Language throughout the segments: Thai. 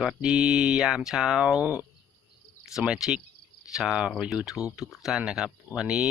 สวัสดียามเช้า สมาชิกชาว YouTube ทุกท่านนะครับ วันนี้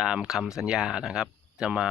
ตามคำสัญญานะครับ จะมา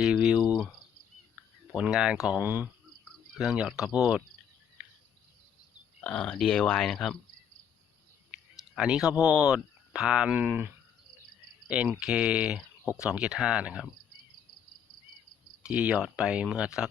รีวิว ผลงานของเครื่องหยอดข้าวโพด DIY นะครับ อันนี้ข้าวโพดพัน NK 6275 นะครับ ที่หยอดไปเมื่อสัก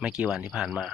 ไม่กี่วันที่ผ่านมา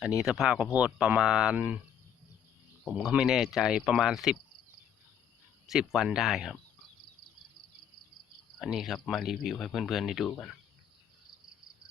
อันนี้สภาพข้าวโพดประมาณ ผมก็ไม่แน่ใจประมาณสิบสิบวันได้ครับ อันนี้ครับมารีวิวให้เพื่อนๆได้ดูกัน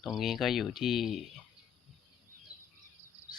ตรงนี้ก็อยู่ที่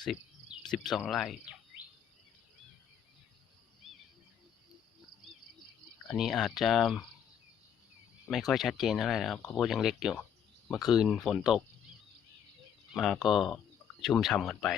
สิบสิบสองไร่อันนี้อาจจะไม่ค่อยชัดเจนเท่าไหร่นะครับข้าวโพดยังเล็กอยู่ เมื่อคืนฝนตก มาก็ ชุ่มช่ำกันไป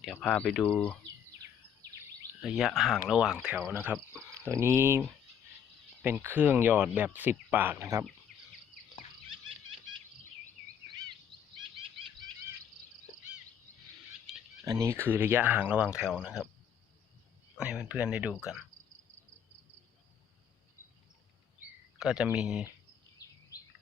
เดี๋ยวพาไปดู ระยะห่างระหว่างแถวนะครับ ตัวนี้เป็นเครื่องหยอดแบบสิบปากนะครับ อันนี้คือระยะห่างระหว่างแถวนะครับ ให้เพื่อนๆได้ดูกัน ก็จะมี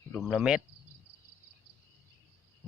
หลุมละเม็ด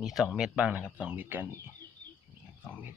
มีสองเม็ดบ้างนะครับสองเม็ดกันนี่สองเม็ด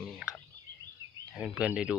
นี่ครับ ให้เพื่อนๆได้ดู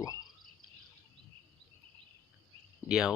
เดี๋ยว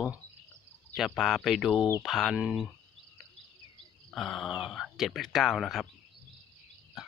จะพาไปดูพันเจ็ดแปดเก้านะครับ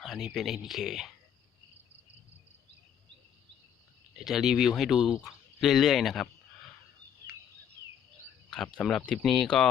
อันนี้เป็น NK เดี๋ยวจะรีวิวให้ดูเรื่อย ๆ นะครับ ครับสำหรับทริปนี้ก็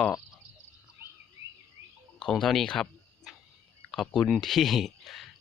คงเท่านี้ครับ ขอบคุณที่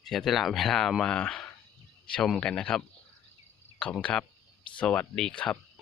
เสียสละเวลามาชมกันนะครับ ขอบคุณครับ สวัสดีครับ